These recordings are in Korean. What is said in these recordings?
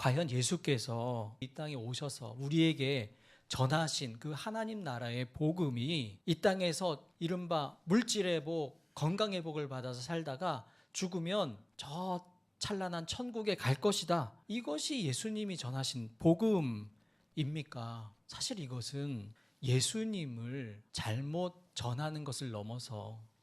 과연 예수께서 이 땅에 오셔서 우리에게 전하신 그 하나님 나라의 복음이 이 땅에서 이른바 물질의 복, 건강의 복을 받아서 살다가 죽으면 저 찬란한 천국에 갈 것이다. 이것이 예수님이 전하신 복음입니까? 사실 이것은 예수님을 잘못 전하는 것을 넘어서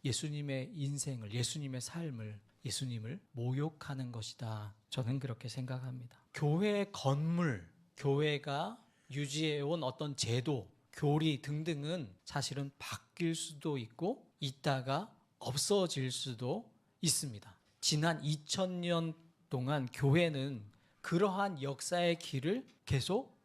예수님의 인생을, 예수님의 삶을, 예수님을 모욕하는 것이다. 저는 그렇게 생각합니다. 교회 건물, 교회가 유지해온 어떤 제도, 교리 등등은 사실은 바뀔 수도 있고, 있다가 없어질 수도 있습니다. 지난 2000년 동안 교회는 그러한 역사의 길을 계속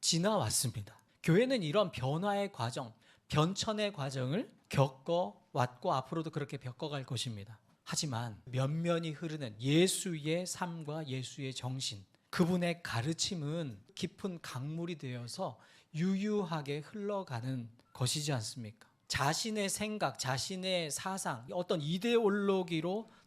지나왔습니다. 교회는 이런 변화의 과정, 변천의 과정을 겪어 왔고 앞으로도 그렇게 겪어갈 것입니다. 하지만 면면이 흐르는 예수의 삶과 예수의 정신, 그분의 가르침은 깊은 강물이 되어서 유유하게 흘러가는 것이지 않습니까? 자신의 생각, 자신의 사상, 어떤 이데올로기로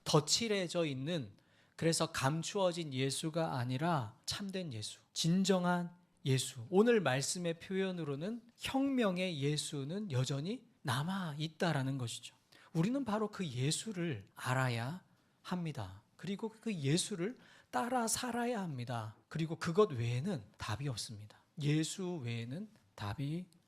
덧칠해져 있는 그래서 감추어진 예수가 아니라 참된 예수, 진정한 예수. 오늘 말씀의 표현으로는 혁명의 예수는 여전히 남아 있다라는 것이죠. 우리는 바로 그 예수를 알아야 합니다. 그리고 그 예수를 따라 살아야 합니다. 그리고 그것 외에는 답이 없습니다. 예수 외에는 답이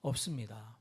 없습니다.